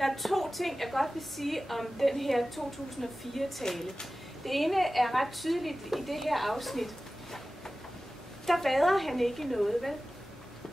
Der er to ting, jeg godt vil sige om den her 2004-tale. Det ene er ret tydeligt i det her afsnit. Der vader han ikke i noget, vel?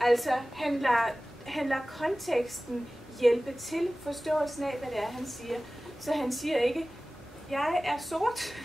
Altså, han lader, han lader konteksten hjælpe til forståelsen af, hvad det er, han siger. Så han siger ikke, jeg er sort,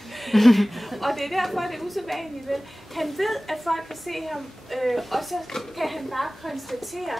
og det er derfor, det er usædvanligt. Vel? Han ved, at folk kan se ham, øh, og så kan han bare konstatere,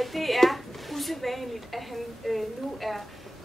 at det er usædvanligt, at han øh, nu er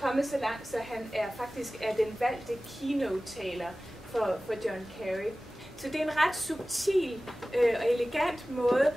kommet så langt, så han er faktisk er den valgte keynote-taler for, for John Kerry. Så det er en ret subtil øh, og elegant måde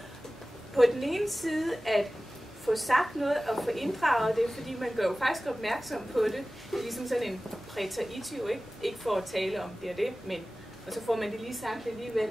på den ene side at få sagt noget og få inddraget det, fordi man gør jo faktisk opmærksom på det. Det er ligesom sådan en præteritio, ikke? Ikke for at tale om det og det, men og så får man det lige sagt alligevel.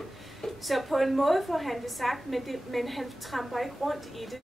Så på en måde får han det sagt, men, det, men han tramper ikke rundt i det.